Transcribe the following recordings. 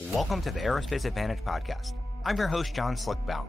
Welcome to the Aerospace Advantage podcast. I'm your host, John Slick Baum.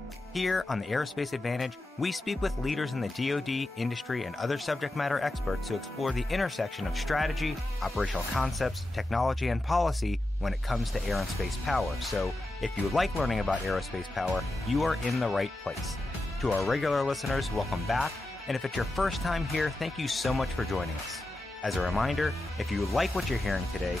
Here on the Aerospace Advantage, we speak with leaders in the DoD, industry, and other subject matter experts to explore the intersection of strategy, operational concepts, technology, and policy when it comes to air and space power. So, if you like learning about aerospace power, you are in the right place. To our regular listeners, welcome back. And if it's your first time here, thank you so much for joining us. As a reminder, if you like what you're hearing today,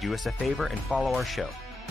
do us a favor and follow our show.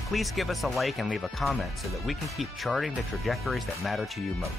Please give us a like and leave a comment so that we can keep charting the trajectories that matter to you most.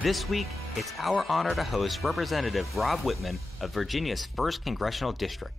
This week, it's our honor to host Representative Rob Wittman of Virginia's 1st Congressional District.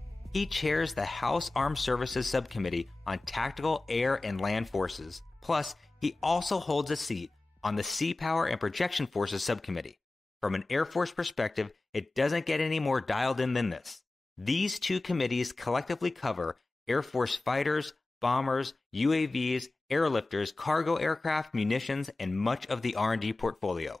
He chairs the House Armed Services Subcommittee on Tactical Air and Land Forces. Plus, he also holds a seat on the Sea Power and Projection Forces Subcommittee. From an Air Force perspective, it doesn't get any more dialed in than this. These two committees collectively cover Air Force fighters, bombers, UAVs, airlifters, cargo aircraft, munitions, and much of the R&D portfolio.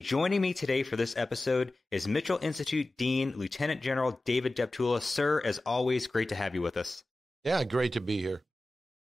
Joining me today for this episode is Mitchell Institute Dean Lieutenant General David Deptula. Sir, as always, great to have you with us. Yeah, great to be here.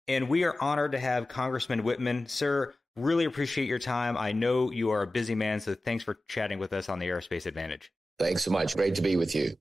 And we are honored to have Congressman Wittman. Sir, really appreciate your time. I know you are a busy man, so thanks for chatting with us on the Aerospace Advantage. Thanks so much. Great to be with you.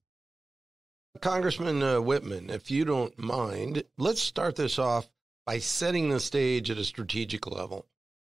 Congressman uh, Wittman, if you don't mind, let's start this off by setting the stage at a strategic level.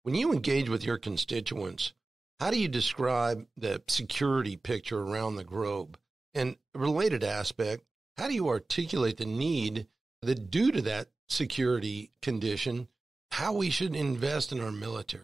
When you engage with your constituents, how do you describe the security picture around the globe? And related aspect, how do you articulate the need that due to that security condition, how we should invest in our military?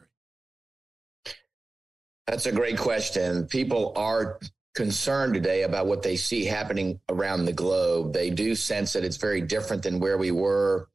That's a great question. People are concerned today about what they see happening around the globe. They do sense that it's very different than where we were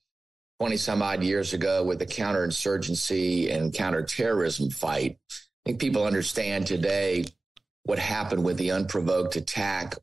20 some odd years ago with the counterinsurgency and counterterrorism fight. I think people understand today what happened with the unprovoked attack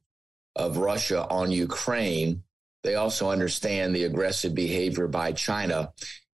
of Russia on Ukraine. They also understand the aggressive behavior by China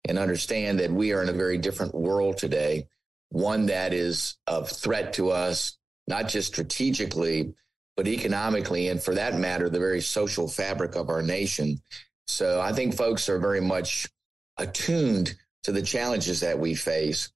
and understand that we are in a very different world today, one that is of threat to us not just strategically, but economically, and for that matter, the very social fabric of our nation. So I think folks are very much attuned to the challenges that we face.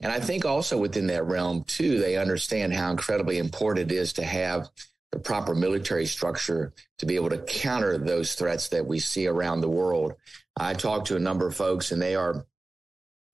And I think also within that realm, too, they understand how incredibly important it is to have the proper military structure to be able to counter those threats that we see around the world. I talked to a number of folks, and they are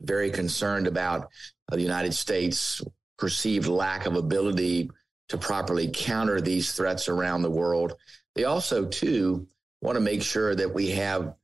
very concerned about the United States perceived lack of ability to properly counter these threats around the world. They also, too, want to make sure that we have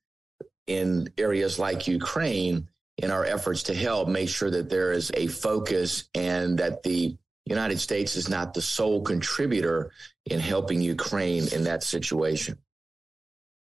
in areas like Ukraine, in our efforts to help, make sure that there is a focus and that the United States is not the sole contributor in helping Ukraine in that situation.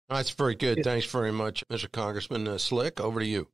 That's very good. Thanks very much, Mr. Congressman uh, Slick. Over to you.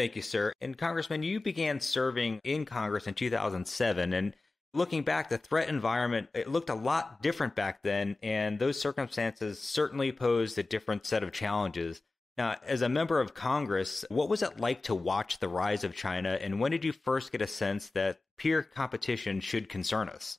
Thank you, sir. And Congressman, you began serving in Congress in 2007. And looking back, the threat environment, it looked a lot different back then. And those circumstances certainly posed a different set of challenges. Now, as a member of Congress, what was it like to watch the rise of China? And when did you first get a sense that peer competition should concern us?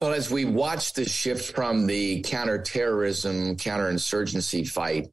Well, as we watched the shift from the counterterrorism, counterinsurgency fight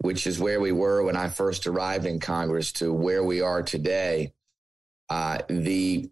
which is where we were when I first arrived in Congress to where we are today. Uh, the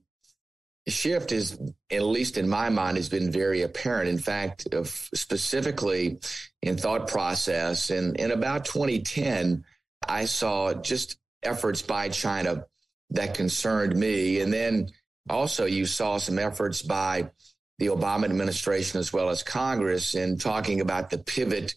shift is, at least in my mind, has been very apparent. In fact, uh, specifically in thought process, and in about 2010, I saw just efforts by China that concerned me, and then also you saw some efforts by the Obama administration as well as Congress in talking about the pivot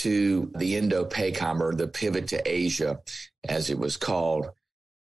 to the Indo-PACOM or the pivot to Asia, as it was called.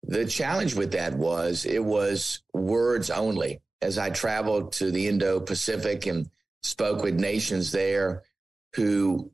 The challenge with that was it was words only. As I traveled to the Indo-Pacific and spoke with nations there who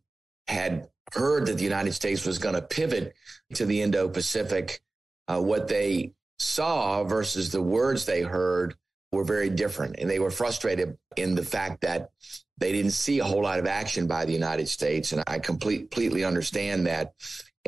had heard that the United States was going to pivot to the Indo-Pacific, uh, what they saw versus the words they heard were very different. And they were frustrated in the fact that they didn't see a whole lot of action by the United States. And I complete, completely understand that.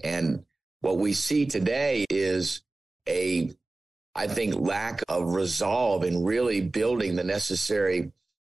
And what we see today is a, I think, lack of resolve in really building the necessary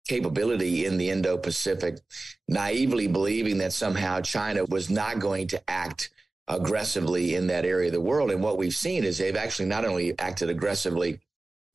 capability in the Indo Pacific, naively believing that somehow China was not going to act aggressively in that area of the world. And what we've seen is they've actually not only acted aggressively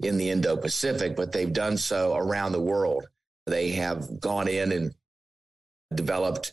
in the Indo Pacific, but they've done so around the world. They have gone in and developed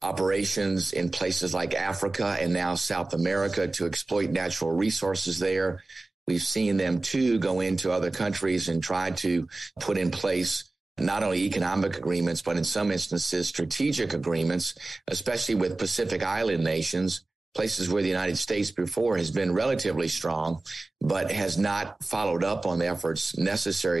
operations in places like Africa and now South America to exploit natural resources there. We've seen them too go into other countries and try to put in place not only economic agreements, but in some instances, strategic agreements, especially with Pacific Island nations, places where the United States before has been relatively strong, but has not followed up on the efforts necessary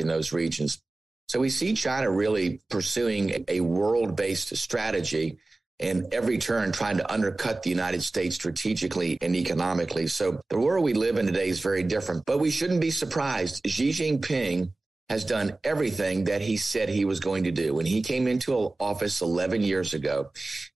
in those regions. So we see China really pursuing a world based strategy and every turn trying to undercut the United States strategically and economically. So the world we live in today is very different, but we shouldn't be surprised. Xi Jinping has done everything that he said he was going to do. When he came into office 11 years ago,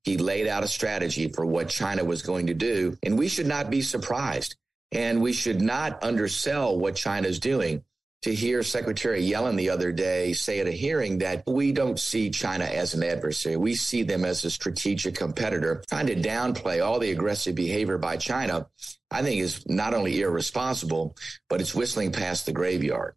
he laid out a strategy for what China was going to do, and we should not be surprised. And we should not undersell what China is doing to hear Secretary Yellen the other day say at a hearing that we don't see China as an adversary. We see them as a strategic competitor. Trying to downplay all the aggressive behavior by China, I think is not only irresponsible, but it's whistling past the graveyard.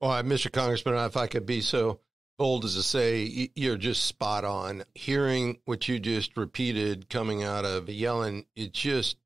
Well, Mr. Congressman, if I could be so bold as to say, you're just spot on. Hearing what you just repeated coming out of Yellen, it just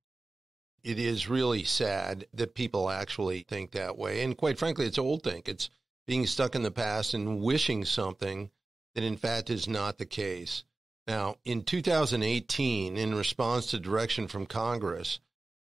it is really sad that people actually think that way. And quite frankly, it's old think. It's being stuck in the past and wishing something that in fact is not the case. Now, in 2018, in response to direction from Congress,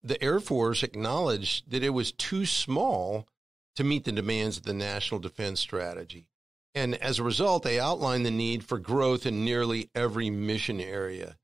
the Air Force acknowledged that it was too small to meet the demands of the National Defense Strategy. And as a result, they outlined the need for growth in nearly every mission area.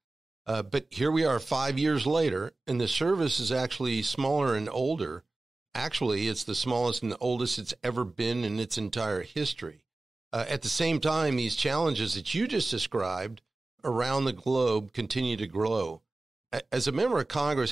Uh, but here we are five years later, and the service is actually smaller and older. Actually, it's the smallest and the oldest it's ever been in its entire history. Uh, at the same time, these challenges that you just described around the globe continue to grow. As a member of Congress,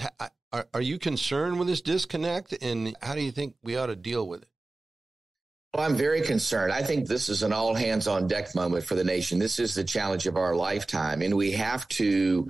are, are you concerned with this disconnect, and how do you think we ought to deal with it? Well, I'm very concerned. I think this is an all hands on deck moment for the nation. This is the challenge of our lifetime, and we have to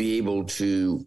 be able to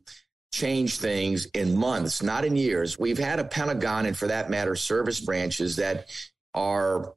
change things in months, not in years. We've had a Pentagon and for that matter, service branches that are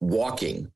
walking,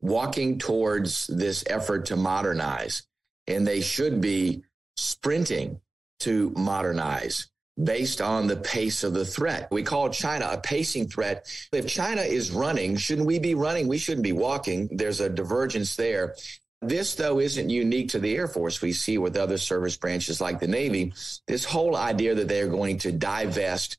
walking towards this effort to modernize. And they should be sprinting to modernize based on the pace of the threat. We call China a pacing threat. If China is running, shouldn't we be running? We shouldn't be walking. There's a divergence there. This, though, isn't unique to the Air Force. We see with other service branches like the Navy, this whole idea that they're going to divest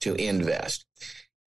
to invest.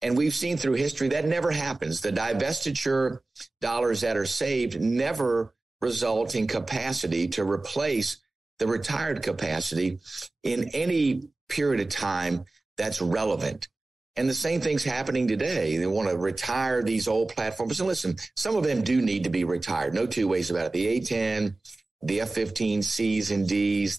And we've seen through history that never happens. The divestiture dollars that are saved never result in capacity to replace the retired capacity in any period of time that's relevant. And the same thing's happening today. They want to retire these old platforms. And listen, some of them do need to be retired. No two ways about it. The A10, the F-15Cs and Ds,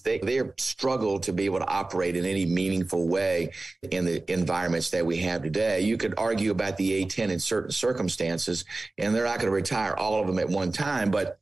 they, they struggle to be able to operate in any meaningful way in the environments that we have today. You could argue about the A10 in certain circumstances, and they're not going to retire all of them at one time. But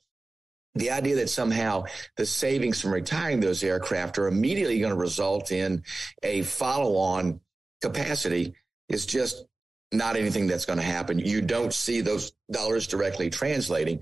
the idea that somehow the savings from retiring those aircraft are immediately going to result in a follow-on capacity is just not anything that's going to happen. You don't see those dollars directly translating.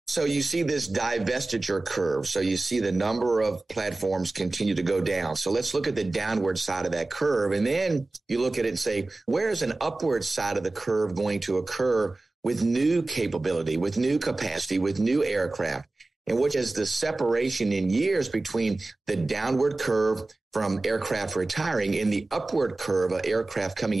So you see this divestiture curve. So you see the number of platforms continue to go down. So let's look at the downward side of that curve. And then you look at it and say, where is an upward side of the curve going to occur with new capability, with new capacity, with new aircraft? And which is the separation in years between the downward curve from aircraft retiring and the upward curve of aircraft coming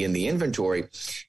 in the inventory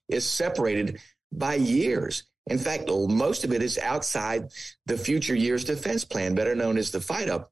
is separated by years. In fact, most of it is outside the future years defense plan, better known as the FYDP.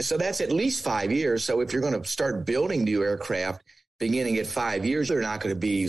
So that's at least five years. So if you're going to start building new aircraft beginning at five years, they're not going to be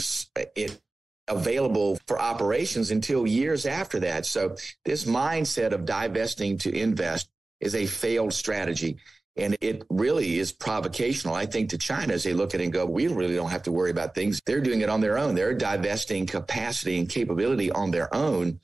available for operations until years after that. So this mindset of divesting to invest is a failed strategy. And it really is provocational, I think, to China as they look at it and go, we really don't have to worry about things. They're doing it on their own. They're divesting capacity and capability on their own,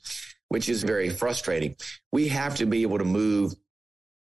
which is very frustrating. We have to be able to move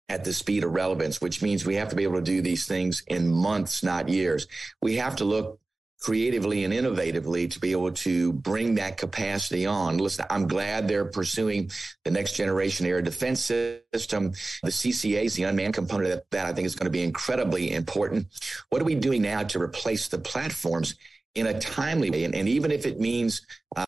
at the speed of relevance, which means we have to be able to do these things in months, not years. We have to look creatively and innovatively to be able to bring that capacity on. Listen, I'm glad they're pursuing the next generation air defense system. The CCA is the unmanned component of that I think is going to be incredibly important. What are we doing now to replace the platforms? in a timely way. And, and even if it means uh,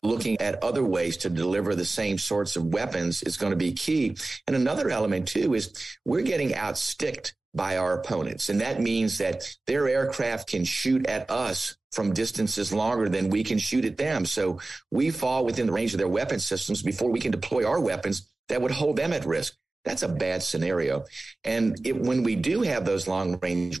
looking at other ways to deliver the same sorts of weapons is going to be key. And another element too is we're getting outsticked by our opponents. And that means that their aircraft can shoot at us from distances longer than we can shoot at them. So we fall within the range of their weapon systems before we can deploy our weapons that would hold them at risk. That's a bad scenario. And it, when we do have those long range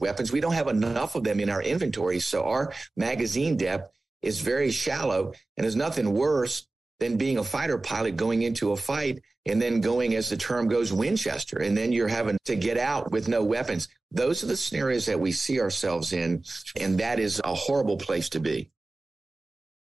weapons, we don't have enough of them in our inventory. So our magazine depth is very shallow. And there's nothing worse than being a fighter pilot going into a fight and then going, as the term goes, Winchester. And then you're having to get out with no weapons. Those are the scenarios that we see ourselves in. And that is a horrible place to be.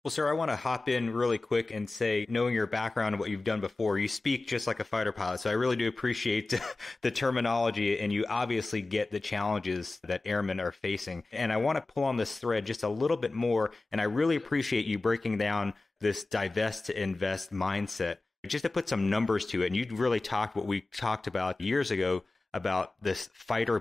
Well, sir, I want to hop in really quick and say, knowing your background and what you've done before, you speak just like a fighter pilot. So I really do appreciate the terminology, and you obviously get the challenges that airmen are facing. And I want to pull on this thread just a little bit more, and I really appreciate you breaking down this divest to invest mindset. Just to put some numbers to it, and you really talked what we talked about years ago about this fighter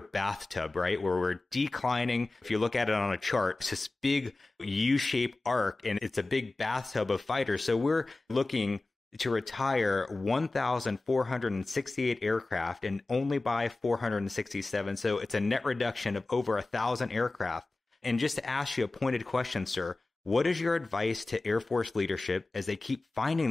bathtub, right? Where we're declining. If you look at it on a chart, it's this big U shaped arc and it's a big bathtub of fighters. So we're looking to retire 1,468 aircraft and only buy 467. So it's a net reduction of over a thousand aircraft. And just to ask you a pointed question, sir, what is your advice to Air Force leadership as they keep finding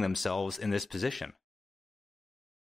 themselves in this position?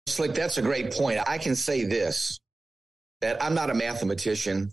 Slick, that's a great point. I can say this that I'm not a mathematician,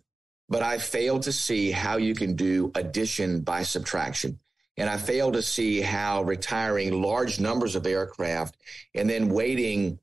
but I fail to see how you can do addition by subtraction. And I fail to see how retiring large numbers of aircraft and then waiting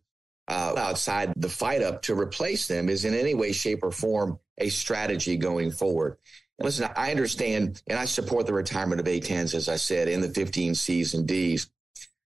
uh, outside the FYDP to replace them is in any way, shape, or form a strategy going forward. Listen, I understand and I support the retirement of A-10s, as I said, in the 15 Cs and Ds.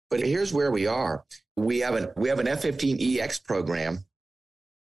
But here's where we are. We have an we have an F-15EX program.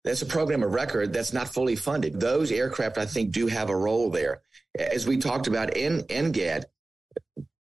That's a program of record that's not fully funded. Those aircraft, I think, do have a role there. As we talked about in NGAD,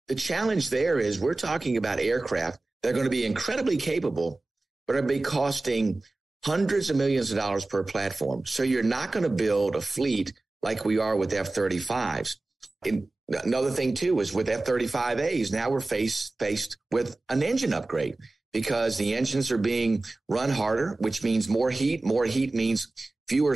the challenge there is we're talking about aircraft that are going to be incredibly capable, but are be costing hundreds of millions of dollars per platform. So you're not going to build a fleet like we are with F-35s. And another thing too is with F-35As, now we're faced faced with an engine upgrade because the engines are being run harder, which means more heat. More heat means fewer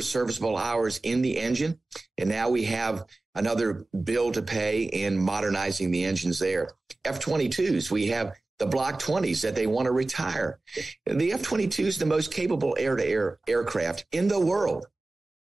serviceable hours in the engine. And now we have another bill to pay in modernizing the engines there. F 22s, we have the Block 20s that they want to retire. The F 22 is the most capable air to air aircraft in the world.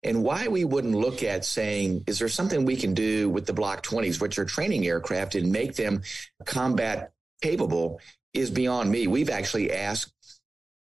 And why we wouldn't look at saying, is there something we can do with the Block 20s, which are training aircraft, and make them combat capable is beyond me. We've actually asked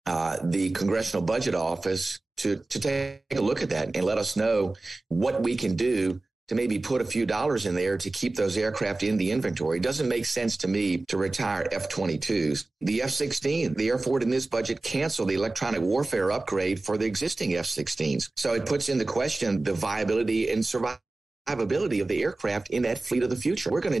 uh, the Congressional Budget Office to, to take a look at that and let us know what we can do to maybe put a few dollars in there to keep those aircraft in the inventory. It doesn't make sense to me to retire F 22s. The F 16, the Air Force in this budget canceled the electronic warfare upgrade for the existing F 16s. So it puts into question the viability and survivability of the aircraft in that fleet of the future. We're going to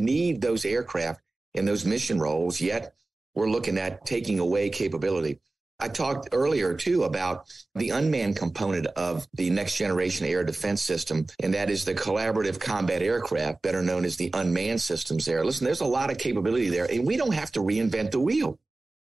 need those aircraft in those mission roles, yet we're looking at taking away capability. I talked earlier too about the unmanned component of the next generation air defense system, and that is the collaborative combat aircraft, better known as the unmanned systems there. Listen, there's a lot of capability there, and we don't have to reinvent the wheel.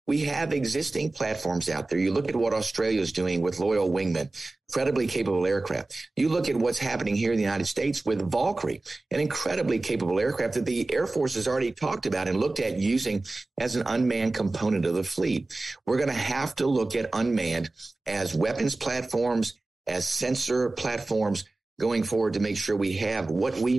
We have existing platforms out there. You look at what Australia is doing with Loyal Wingman, incredibly capable aircraft. You look at what's happening here in the United States with Valkyrie, an incredibly capable aircraft that the Air Force has already talked about and looked at using as an unmanned component of the fleet. We're going to have to look at unmanned as weapons platforms, as sensor platforms going forward to make sure we have what we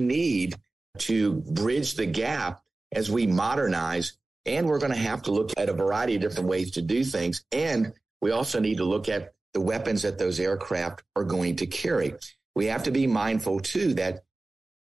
need to bridge the gap as we modernize and we're going to have to look at a variety of different ways to do things. And we also need to look at the weapons that those aircraft are going to carry. We have to be mindful too that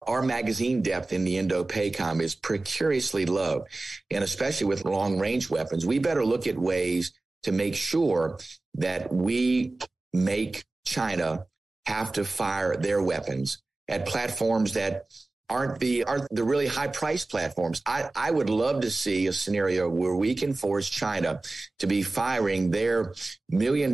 our magazine depth in the Indo-PACOM is precariously low. And especially with long range weapons, we better look at ways to make sure that we make China have to fire their weapons at platforms that aren't the aren't the really high price platforms. I, I would love to see a scenario where we can force China to be firing their million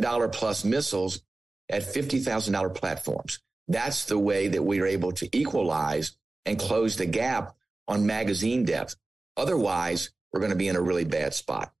dollar plus missiles at fifty thousand dollar platforms. That's the way that we are able to equalize and close the gap on magazine depth. Otherwise, we're going to be in a really bad spot.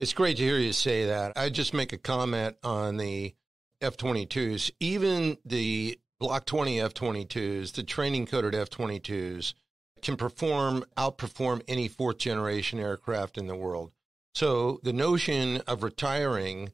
It's great to hear you say that. I just make a comment on the F 22s. Even the Block 20 F 22s, the training coded F 22s, can perform, outperform any fourth generation aircraft in the world. So the notion of retiring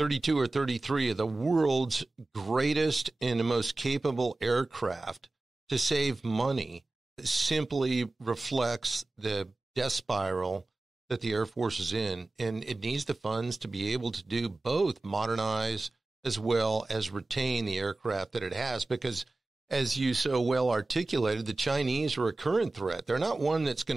32 or 33 of the world's greatest and most capable aircraft to save money simply reflects the death spiral that the Air Force is in. And it needs the funds to be able to do both modernize as well as retain the aircraft that it has because as you so well articulated, the Chinese are a current threat. They're not one that's going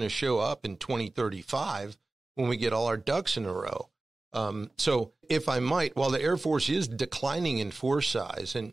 to show up in 2035 when we get all our ducks in a row. Um, so, if I might, while the Air Force is declining in force size, and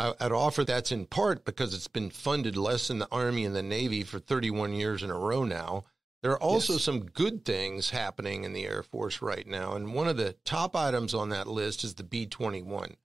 I, would offer that's in part because it's been funded less than the Army and the Navy for 31 years in a row now. There are also yes. some good things happening in the Air Force right now. And one of the top items on that list is the B 21.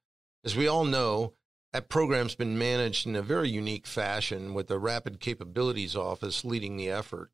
As we all know, that program's been managed in a very unique fashion with the Rapid Capabilities Office leading the effort.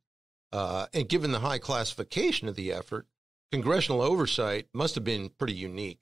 Uh, and given the high classification of the effort, congressional oversight must have been pretty unique.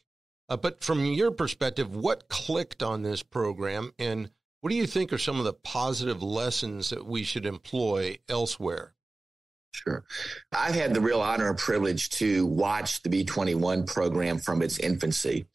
Uh, but from your perspective, what clicked on this program, and what do you think are some of the positive lessons that we should employ elsewhere? Sure. I've had the real honor and privilege to watch the B 21 program from its infancy,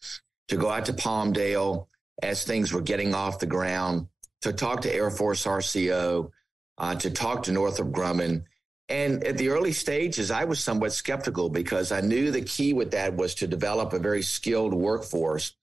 to go out to Palmdale as things were getting off the ground, to talk to Air Force RCO, uh, to talk to Northrop Grumman, and at the early stages, I was somewhat skeptical because I knew the key with that was to develop a very skilled workforce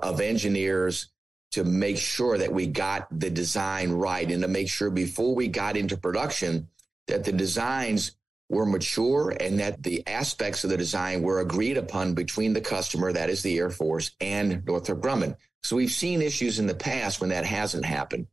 of engineers to make sure that we got the design right and to make sure before we got into production that the designs were mature and that the aspects of the design were agreed upon between the customer, that is the Air Force, and Northrop Grumman. So we've seen issues in the past when that hasn't happened.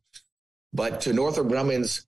But to Northrop Grumman's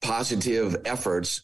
positive efforts,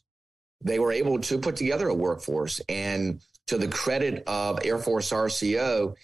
they were able to put together a workforce. And to the credit of Air Force RCO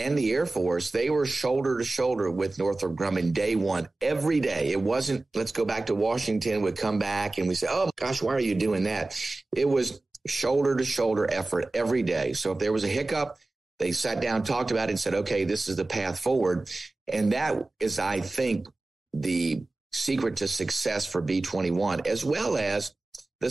and the Air Force, they were shoulder to shoulder with Northrop Grumman day one, every day. It wasn't, let's go back to Washington, we'd come back and we say, oh gosh, why are you doing that? It was shoulder to shoulder effort every day. So if there was a hiccup, they sat down, talked about it, and said, okay, this is the path forward. And that is, I think, the secret to success for B21, as well as the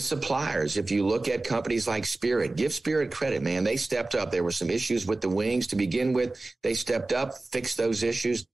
suppliers. If you look at companies like Spirit, give Spirit credit, man. They stepped up. There were some issues with the wings to begin with. They stepped up, fixed those issues.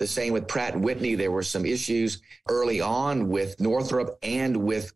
The same with Pratt Whitney. There were some issues early on with Northrop and with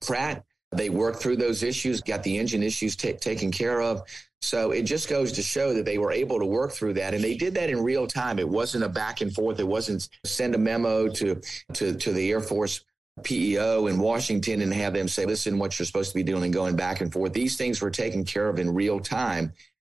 Pratt. They worked through those issues, got the engine issues t- taken care of. So it just goes to show that they were able to work through that, and they did that in real time. It wasn't a back and forth. It wasn't send a memo to to to the Air Force PEO in Washington and have them say, listen, what you're supposed to be doing and going back and forth. These things were taken care of in real time.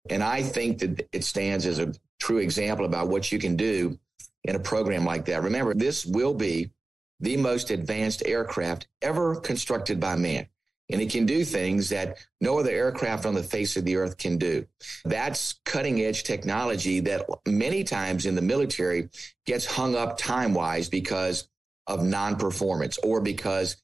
And I think that it stands as a true example about what you can do in a program like that. Remember, this will be the most advanced aircraft ever constructed by man. And it can do things that no other aircraft on the face of the earth can do. That's cutting edge technology that many times in the military gets hung up time wise because of non-performance or because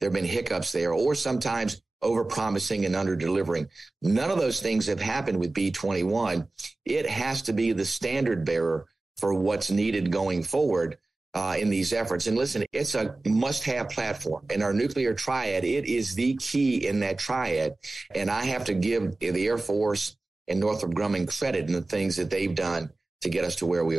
there have been hiccups there or sometimes overpromising and under-delivering. None of those things have happened with B21. It has to be the standard bearer for what's needed going forward uh, in these efforts. And listen, it's a must-have platform. In our nuclear triad, it is the key in that triad. And I have to give the Air Force and Northrop Grumman credit in the things that they've done to get us to where we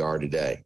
are today.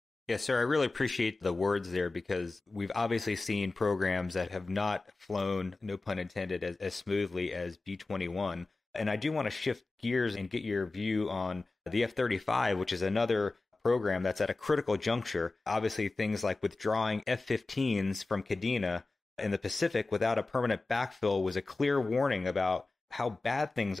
Yes, sir. I really appreciate the words there because we've obviously seen programs that have not flown, no pun intended, as, as smoothly as B 21. And I do want to shift gears and get your view on the F 35, which is another program that's at a critical juncture. Obviously, things like withdrawing F 15s from Kadena in the Pacific without a permanent backfill was a clear warning about how bad things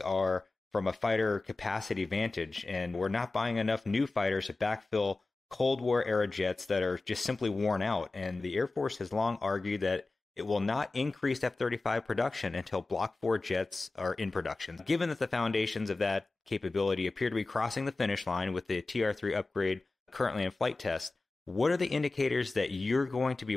are from a fighter capacity vantage, and we're not buying enough new fighters to backfill Cold War era jets that are just simply worn out. And the Air Force has long argued that it will not increase F 35 production until Block 4 jets are in production. Given that the foundations of that capability appear to be crossing the finish line with the TR 3 upgrade currently in flight test, what are the indicators that you're going to be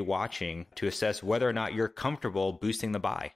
watching to assess whether or not you're comfortable boosting the buy?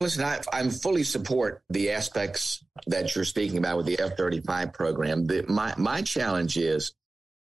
Listen, I, am fully support the aspects that you're speaking about with the F-35 program. The, my my challenge is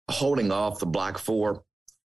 holding off the Block Four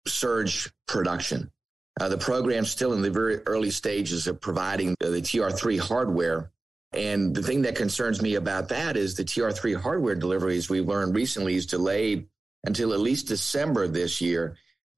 surge production. Uh, the program's still in the very early stages of providing the, the TR3 hardware. And the thing that concerns me about that is the TR3 hardware deliveries we've learned recently is delayed until at least December this year.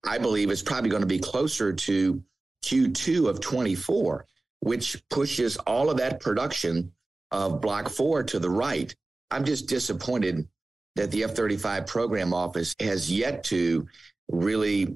I believe it's probably going to be closer to Q2 of 24 which pushes all of that production of Block 4 to the right. I'm just disappointed that the F 35 program office has yet to really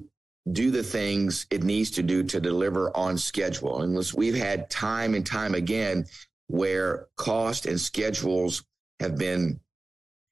do the things it needs to do to deliver on schedule. And we've had time and time again where cost and schedules have been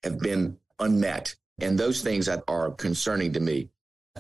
have been unmet. And those things are concerning to me.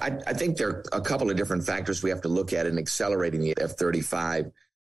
I, I think there are a couple of different factors we have to look at in accelerating the F 35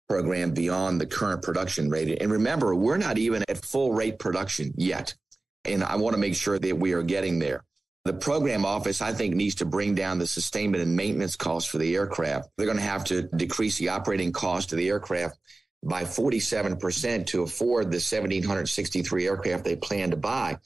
program beyond the current production rate. And remember, we're not even at full rate production yet. And I want to make sure that we are getting there. The program office, I think, needs to bring down the sustainment and maintenance costs for the aircraft. They're going to have to decrease the operating cost of the aircraft by 47% to afford the 1,763 aircraft they plan to buy.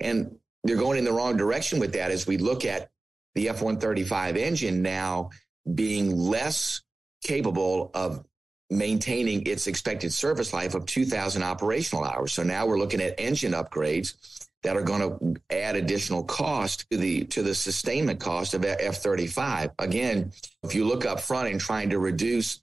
And they're going in the wrong direction with that as we look at the F 135 engine now being less capable of maintaining its expected service life of 2,000 operational hours. So now we're looking at engine upgrades that are going to add additional cost to the to the sustainment cost of F-35. Again, if you look up front and trying to reduce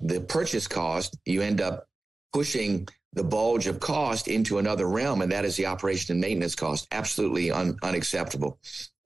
the purchase cost, you end up pushing the bulge of cost into another realm, and that is the operation and maintenance cost. Absolutely un- unacceptable.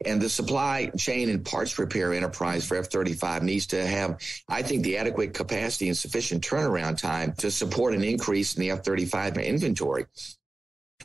And the supply chain and parts repair enterprise for F 35 needs to have, I think, the adequate capacity and sufficient turnaround time to support an increase in the F 35 inventory.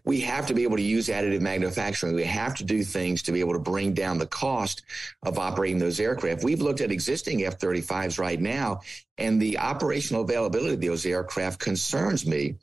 We have to be able to use additive manufacturing. We have to do things to be able to bring down the cost of operating those aircraft. We've looked at existing F 35s right now, and the operational availability of those aircraft concerns me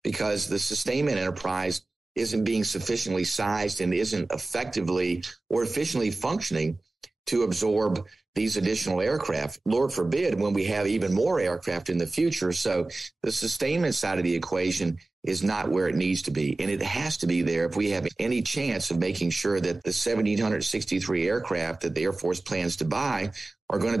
because the sustainment enterprise isn't being sufficiently sized and isn't effectively or efficiently functioning to absorb these additional aircraft. Lord forbid when we have even more aircraft in the future. So the sustainment side of the equation is not where it needs to be. And it has to be there if we have any chance of making sure that the 1,763 aircraft that the Air Force plans to buy are going to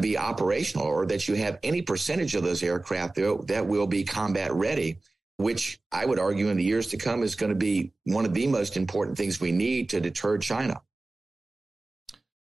be operational or that you have any percentage of those aircraft that will be combat ready which I would argue in the years to come is going to be one of the most important things we need to deter China.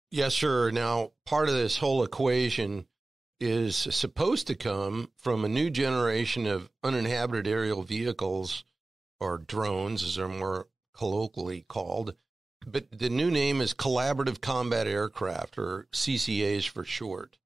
Yes, sir. Now, part of this whole equation is supposed to come from a new generation of uninhabited aerial vehicles or drones, as they're more colloquially called. But the new name is Collaborative Combat Aircraft, or CCAs for short.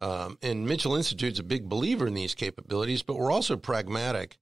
Um, and Mitchell Institute's a big believer in these capabilities, but we're also pragmatic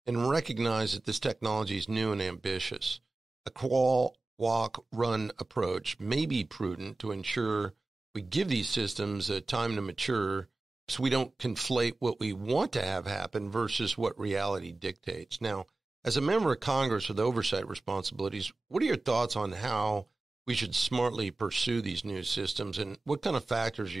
and recognize that this technology is new and ambitious. A crawl, walk, run approach may be prudent to ensure we give these systems a time to mature so we don't conflate what we want to have happen versus what reality dictates. Now, as a member of Congress with oversight responsibilities, what are your thoughts on how we should smartly pursue these new systems and what kind of factors are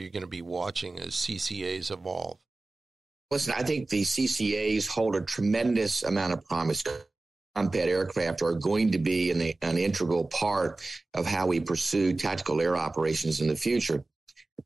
you going to be watching as CCAs evolve? Listen, I think the CCAs hold a tremendous amount of promise. Combat aircraft are going to be an, an integral part of how we pursue tactical air operations in the future.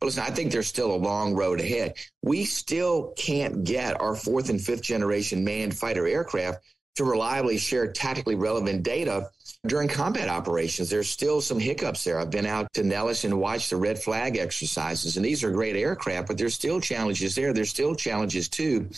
But listen, I think there's still a long road ahead. We still can't get our fourth and fifth generation manned fighter aircraft to reliably share tactically relevant data during combat operations. There's still some hiccups there. I've been out to Nellis and watched the red flag exercises, and these are great aircraft, but there's still challenges there. There's still challenges too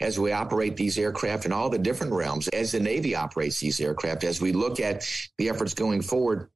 as we operate these aircraft in all the different realms, as the Navy operates these aircraft, as we look at the efforts going forward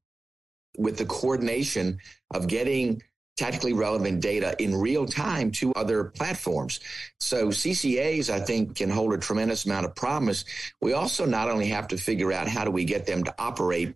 with the coordination of getting tactically relevant data in real time to other platforms. So CCAs, I think, can hold a tremendous amount of promise. We also not only have to figure out how do we get them to operate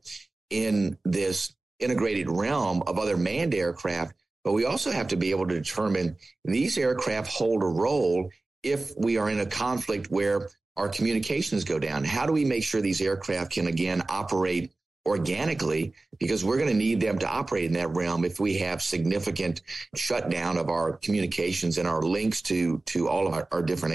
in this integrated realm of other manned aircraft, but we also have to be able to determine these aircraft hold a role if we are in a conflict where our communications go down. How do we make sure these aircraft can again operate organically because we're going to need them to operate in that realm if we have significant shutdown of our communications and our links to to all of our, our different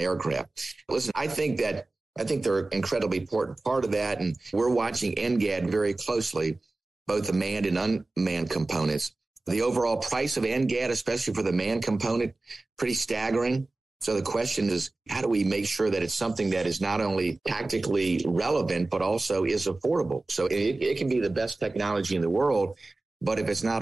aircraft. Listen, I think that I think they're an incredibly important part of that, and we're watching NGAD very closely, both the manned and unmanned components. The overall price of NGAD, especially for the manned component, pretty staggering. So the question is, how do we make sure that it's something that is not only tactically relevant, but also is affordable? So it, it can be the best technology in the world, but if it's not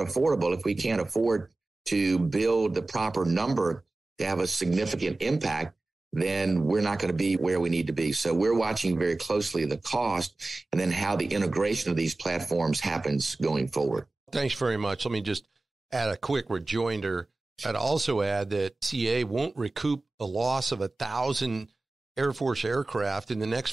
affordable, if we can't afford to build the proper number to have a significant impact, then we're not going to be where we need to be. So we're watching very closely the cost and then how the integration of these platforms happens going forward. Thanks very much. Let me just add a quick rejoinder I'd also add that CCA won't recoup a loss of a thousand Air Force aircraft in the next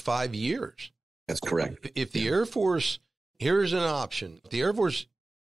five years. That's correct. If, if the yeah. Air Force, here's an option. If the Air Force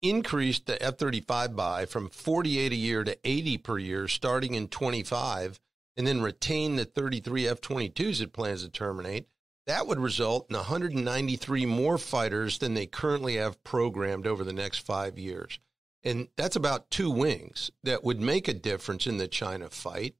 increased the F 35 buy from 48 a year to 80 per year starting in 25, and then retain the 33 F 22s it plans to terminate, that would result in 193 more fighters than they currently have programmed over the next five years. And that's about two wings that would make a difference in the China fight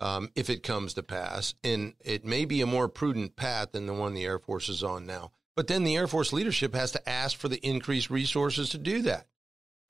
um, if it comes to pass. And it may be a more prudent path than the one the Air Force is on now. But then the Air Force leadership has to ask for the increased resources to do that.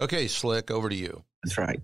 Okay, Slick, over to you. That's right.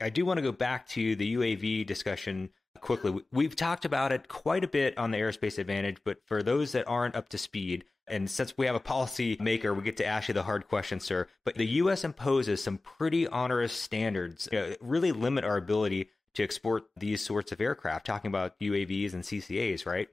I do want to go back to the UAV discussion quickly. We've talked about it quite a bit on the Aerospace Advantage, but for those that aren't up to speed, and since we have a policy maker, we get to ask you the hard question, sir. But the U.S. imposes some pretty onerous standards, uh, really limit our ability to export these sorts of aircraft, talking about UAVs and CCAs, right?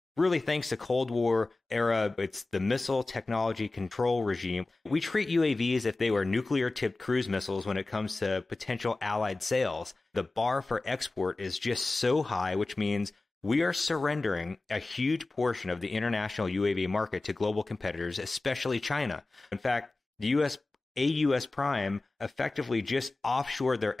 Really, thanks to Cold War era, it's the missile technology control regime. We treat UAVs if they were nuclear tipped cruise missiles when it comes to potential allied sales. The bar for export is just so high, which means we are surrendering a huge portion of the international UAV market to global competitors, especially China. In fact, the US AUS Prime effectively just offshored their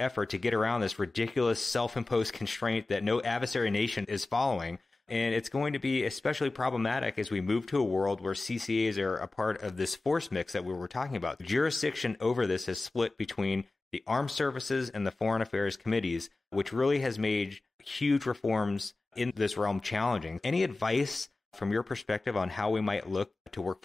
effort to get around this ridiculous self imposed constraint that no adversary nation is following. And it's going to be especially problematic as we move to a world where CCAs are a part of this force mix that we were talking about. Jurisdiction over this is split between the armed services and the foreign affairs committees, which really has made huge reforms in this realm challenging. Any advice from your perspective on how we might look to work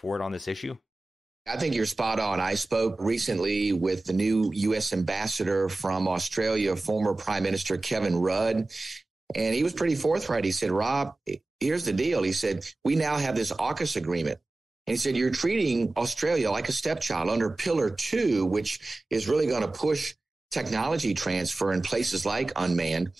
forward on this issue? I think you're spot on. I spoke recently with the new U.S. ambassador from Australia, former Prime Minister Kevin Rudd, and he was pretty forthright. He said, Rob, here's the deal. He said, we now have this AUKUS agreement. And he said, you're treating Australia like a stepchild under Pillar 2, which is really going to push technology transfer in places like unmanned.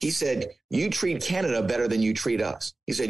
He said, You treat Canada better than you treat us. He said,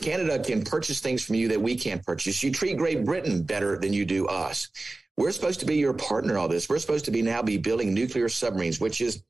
Canada can purchase things from you that we can't purchase. You treat Great Britain better than you do us. We're supposed to be your partner in all this. We're supposed to be now be building nuclear submarines, which is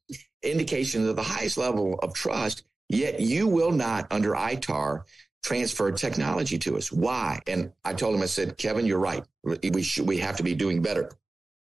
indication of the highest level of trust. Yet you will not, under ITAR, transfer technology to us. Why? And I told him, I said, Kevin, you're right. We should, we have to be doing better.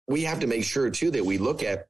We have to make sure too that we look at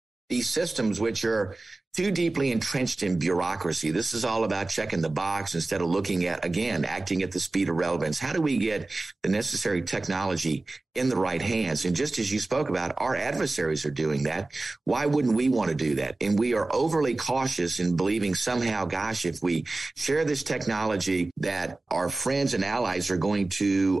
these systems, which are too deeply entrenched in bureaucracy. This is all about checking the box instead of looking at, again, acting at the speed of relevance. How do we get the necessary technology in the right hands? And just as you spoke about, our adversaries are doing that. Why wouldn't we want to do that? And we are overly cautious in believing somehow, gosh, if we share this technology, that our friends and allies are going to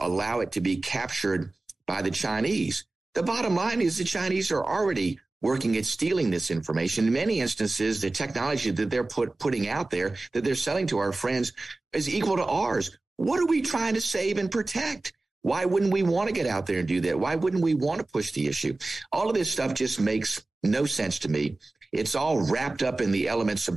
allow it to be captured by the Chinese. The bottom line is the Chinese are already working at stealing this information. In many instances, the technology that they're put, putting out there that they're selling to our friends is equal to ours. What are we trying to save and protect? Why wouldn't we want to get out there and do that? Why wouldn't we want to push the issue? All of this stuff just makes no sense to me. It's all wrapped up in the elements of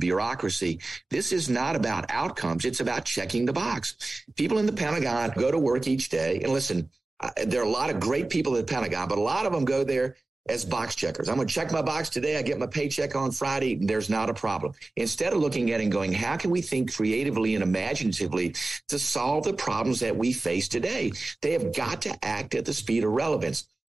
bureaucracy. This is not about outcomes. It's about checking the box. People in the Pentagon go to work each day and listen, uh, there are a lot of great people at the Pentagon, but a lot of them go there as box checkers. I'm going to check my box today. I get my paycheck on Friday. There's not a problem. Instead of looking at it and going, how can we think creatively and imaginatively to solve the problems that we face today? They have got to act at the speed of relevance.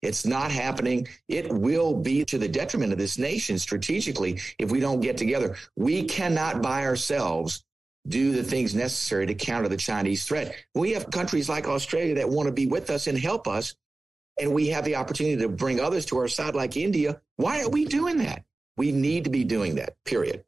It's not happening. It will be to the detriment of this nation strategically if we don't get together. We cannot by ourselves do the things necessary to counter the Chinese threat. We have countries like Australia that want to be with us and help us and we have the opportunity to bring others to our side like India, why are we doing that? We need to be doing that, period.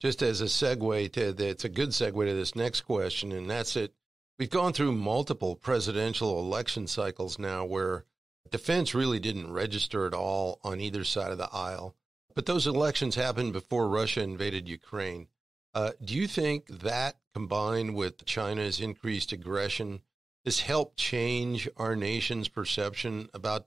Just as a segue to the, it's a good segue to this next question, and that's it. We've gone through multiple presidential election cycles now where defense really didn't register at all on either side of the aisle. But those elections happened before Russia invaded Ukraine. Uh, do you think that combined with China's increased aggression has helped change our nation's perception about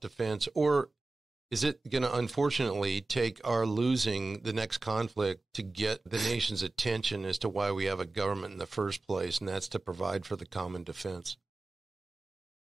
defense? Or is it going to unfortunately take our losing the next conflict to get the nation's attention as to why we have a government in the first place, and that's to provide for the common defense?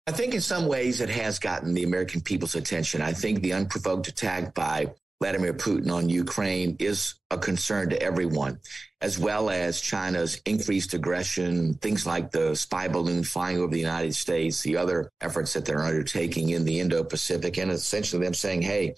I think in some ways it has gotten the American people's attention. I think the unprovoked attack by Vladimir Putin on Ukraine is a concern to everyone, as well as China's increased aggression, things like the spy balloon flying over the United States, the other efforts that they're undertaking in the Indo-Pacific, and essentially them saying, hey,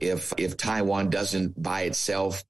if if Taiwan doesn't by itself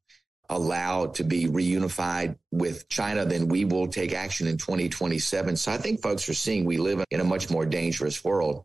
allow to be reunified with China, then we will take action in 2027. So I think folks are seeing we live in a much more dangerous world.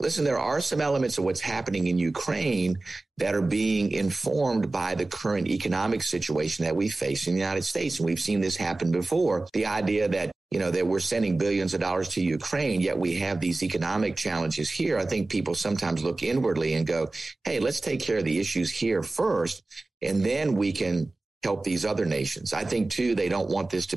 Listen, there are some elements of what's happening in Ukraine that are being informed by the current economic situation that we face in the United States. And we've seen this happen before. The idea that, you know, that we're sending billions of dollars to Ukraine, yet we have these economic challenges here. I think people sometimes look inwardly and go, hey, let's take care of the issues here first. And then we can help these other nations. I think too, they don't want this to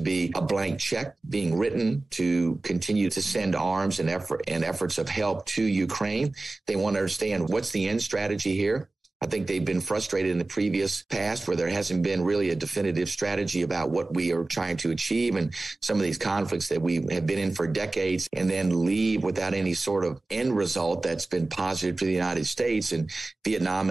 be a blank check being written to continue to send arms and effort and efforts of help to Ukraine. They want to understand what's the end strategy here. I think they've been frustrated in the previous past where there hasn't been really a definitive strategy about what we are trying to achieve and some of these conflicts that we have been in for decades and then leave without any sort of end result that's been positive to the United States and Vietnam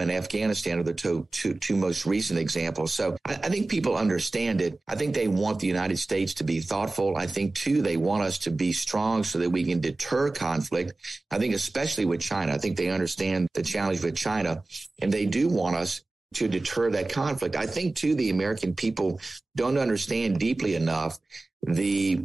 and Afghanistan are the two, two, two most recent examples. So I, I think people understand it. I think they want the United States to be thoughtful. I think too, they want us to be strong so that we can deter conflict. I think especially with China, I think they understand the challenge with China and they do want us to deter that conflict. I think too the American people don't understand deeply enough the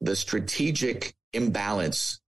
the strategic imbalance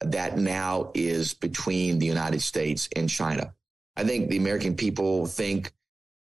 that now is between the United States and China. I think the American people think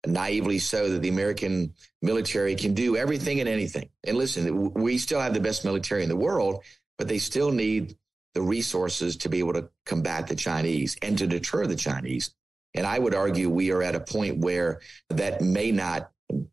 naively so that the American military can do everything and anything. And listen, we still have the best military in the world, but they still need the resources to be able to combat the Chinese and to deter the Chinese. And I would argue we are at a point where that may not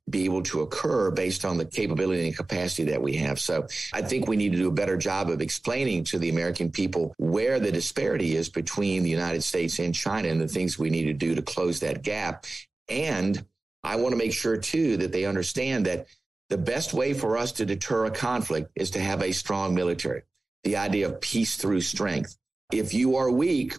be able to occur based on the capability and capacity that we have. So I think we need to do a better job of explaining to the American people where the disparity is between the United States and China and the things we need to do to close that gap. And I want to make sure too that they understand that the best way for us to deter a conflict is to have a strong military. The idea of peace through strength. If you are weak,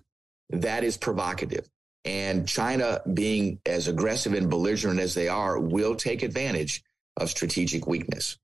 that is provocative. And China, being as aggressive and belligerent as they are, will take advantage of strategic weakness.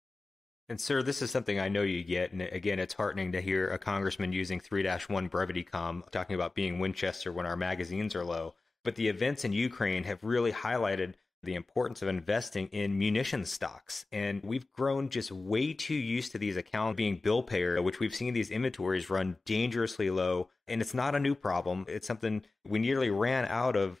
And, sir, this is something I know you get. And again, it's heartening to hear a congressman using 3 1 brevity com talking about being Winchester when our magazines are low. But the events in Ukraine have really highlighted the importance of investing in munition stocks. And we've grown just way too used to these accounts being bill payer, which we've seen these inventories run dangerously low. And it's not a new problem. It's something we nearly ran out of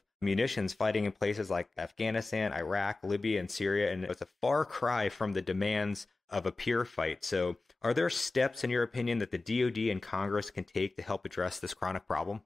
munitions fighting in places like Afghanistan, Iraq, Libya, and Syria. And it's a far cry from the demands of a peer fight. So, are there steps, in your opinion, that the DoD and Congress can take to help address this chronic problem?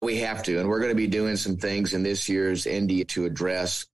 We have to, and we're going to be doing some things in this year's NDAA to address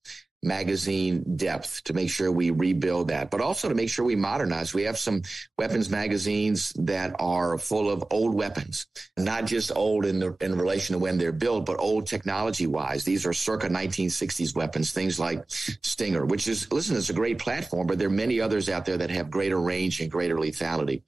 magazine depth to make sure we rebuild that, but also to make sure we modernize. We have some weapons magazines that are full of old weapons, not just old in the, in relation to when they're built, but old technology wise. These are circa 1960s weapons, things like Stinger, which is, listen, it's a great platform, but there are many others out there that have greater range and greater lethality.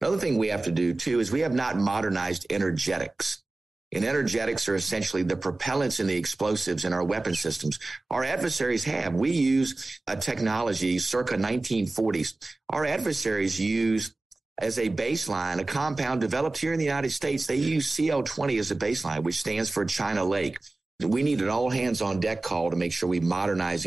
Another thing we have to do too is we have not modernized energetics. And energetics are essentially the propellants and the explosives in our weapon systems. Our adversaries have. We use a technology circa 1940s. Our adversaries use as a baseline, a compound developed here in the United States. They use CL20 as a baseline, which stands for China Lake. We need an all hands on deck call to make sure we modernize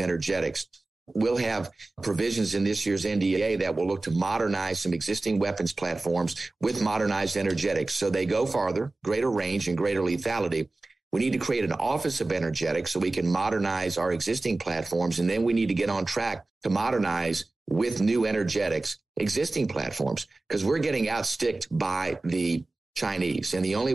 energetics. We'll have provisions in this year's NDA that will look to modernize some existing weapons platforms with modernized energetics. So they go farther, greater range and greater lethality. We need to create an office of energetics so we can modernize our existing platforms. And then we need to get on track to modernize with new energetics existing platforms because we're getting outsticked by the Chinese. And the only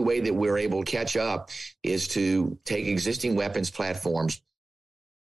way that we're able to catch up is to take existing weapons platforms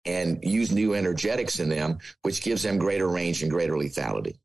and use new energetics in them, which gives them greater range and greater lethality.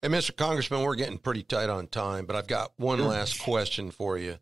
Hey, Mr. Congressman, we're getting pretty tight on time, but I've got one sure. last question for you.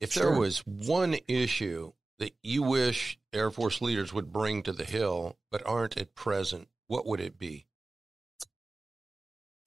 If sure. there was one issue that you wish Air Force leaders would bring to the Hill but aren't at present, what would it be?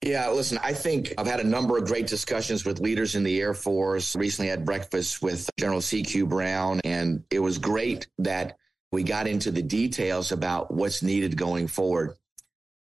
Yeah, listen, I think I've had a number of great discussions with leaders in the Air Force. Recently had breakfast with General CQ Brown, and it was great that we got into the details about what's needed going forward.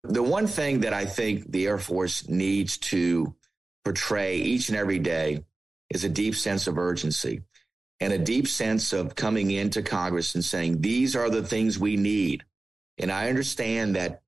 The one thing that I think the Air Force needs to portray each and every day is a deep sense of urgency and a deep sense of coming into Congress and saying, these are the things we need. And I understand that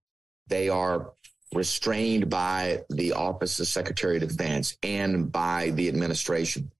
they are restrained by the Office of Secretary of Defense and by the administration.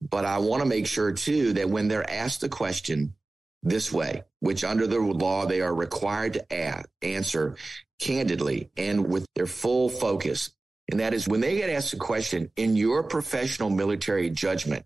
But I want to make sure, too, that when they're asked the question this way, which under the law they are required to add, answer candidly and with their full focus, and that is when they get asked a question in your professional military judgment,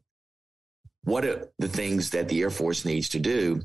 what are the things that the Air Force needs to do?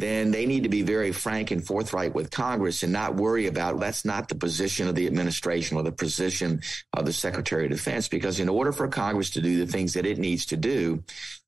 then they need to be very frank and forthright with Congress and not worry about that's not the position of the administration or the position of the Secretary of Defense. Because in order for Congress to do the things that it needs to do,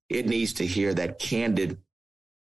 it needs to hear that candid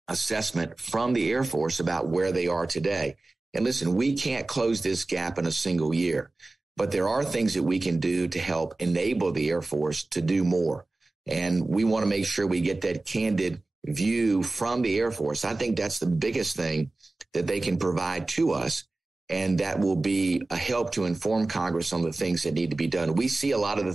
assessment from the Air Force about where they are today. And listen, we can't close this gap in a single year, but there are things that we can do to help enable the Air Force to do more. And we want to make sure we get that candid view from the Air Force. I think that's the biggest thing that they can provide to us. And that will be a help to inform Congress on the things that need to be done. We see a lot of the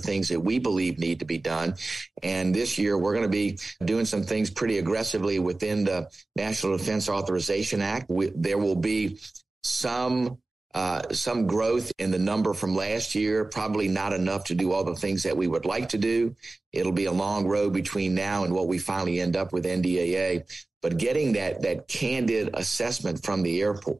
things that we believe need to be done. And this year, we're going to be doing some things pretty aggressively within the National Defense Authorization Act. We, there will be some uh, some growth in the number from last year, probably not enough to do all the things that we would like to do. It'll be a long road between now and what we finally end up with NDAA. But getting that that candid assessment from the Air,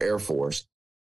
Air Force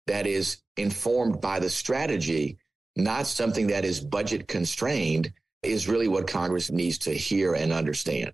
that is informed by the strategy, not something that is budget constrained, is really what Congress needs to hear and understand.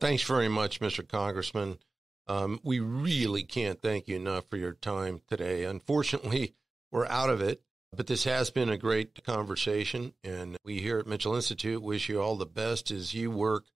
Thanks very much, Mr. Congressman. Um, we really can't thank you enough for your time today. Unfortunately, we're out of it. But this has been a great conversation, and we here at Mitchell Institute wish you all the best as you work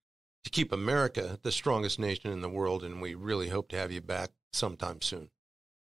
to keep America the strongest nation in the world. And we really hope to have you back sometime soon.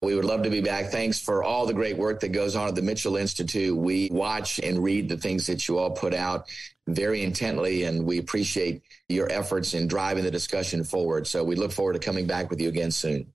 We would love to be back. Thanks for all the great work that goes on at the Mitchell Institute. We watch and read the things that you all put out very intently, and we appreciate your efforts in driving the discussion forward. So we look forward to coming back with you again soon.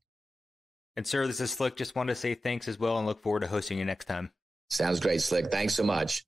And sir, this is Slick. Just wanted to say thanks as well and look forward to hosting you next time. Sounds great, Slick. Thanks so much.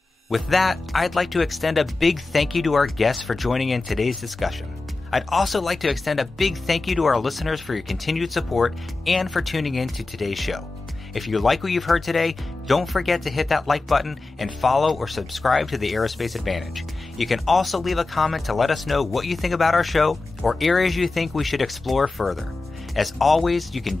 With that, I'd like to extend a big thank you to our guests for joining in today's discussion. I'd also like to extend a big thank you to our listeners for your continued support and for tuning in to today's show. If you like what you've heard today, don't forget to hit that like button and follow or subscribe to the Aerospace Advantage. You can also leave a comment to let us know what you think about our show or areas you think we should explore further. As always, you can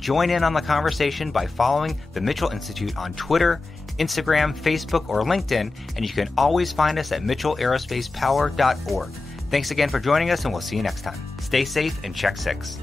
join in on the conversation by following the Mitchell Institute on Twitter, Instagram, Facebook, or LinkedIn, and you can always find us at mitchellaerospacepower.org. Thanks again for joining us, and we'll see you next time. Stay safe and check six.